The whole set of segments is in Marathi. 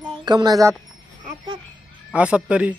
नाही कम नाही जात. आता असत तरी.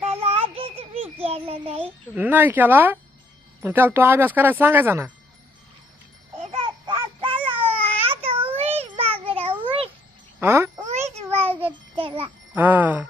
त्याला आधीच मी केलं नाही. नाही केला? पण त्याला तो अभ्यास करायला सांगायचा ना. इथं त्या- त्याला आता उईच मागणं उईच हा उईच त्याला. हा.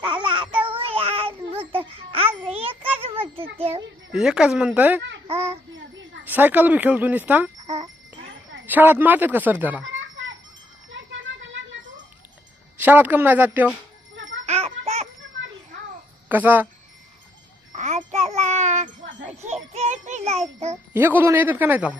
त्याला आता उई आज म्हणतो आज एकच म्हणतो ते. एकच म्हणतंय? हा. सायकल बी खेळतो निसता? हा. शाळेत मारतात का सर त्याला? शाळेत कम नाही जात कसा? एक दोन येतात का नाही त्याला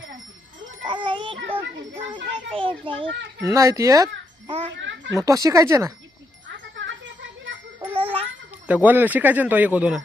नाहीत येत? मग तो शिकायचे ना. त्या गोल्याला शिकायचे ना तो एक दोन.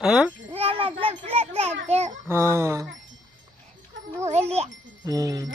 हा घरात लपलत नाही ते हा बोलल्या हम्म.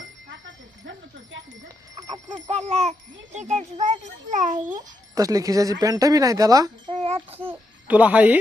आता त्याला तिथंच बघत नाही तसली खिशाची पॅन्ट बी नाही त्याला? तुला हाई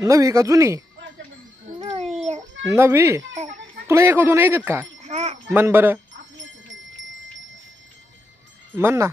नवी का जुनी? नवी. तुला एक दोन येतात का? हा. मन बरं. म्हण ना.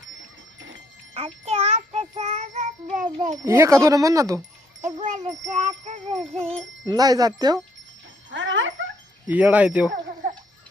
आता आता चालत नाही एक दोन म्हण ना तू. आता नाही जात त्यो. येडा आहे त्यो.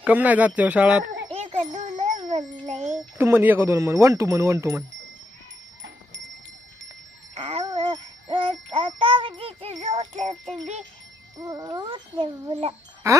कम नाही जात त्यो शाळात. एक दोन म्हणलंय तू म्हण एक दोन म्हण वन टू म्हण वन टू म्हण. तावडीचे झोपले होते मी उठले मुलं हा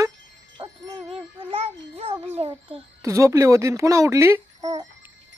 उठले मी पुन्हा झोपले होते तू झोपली होती आणि पुन्हा उठली? हं.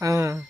हा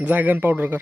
जागन पावडर कर.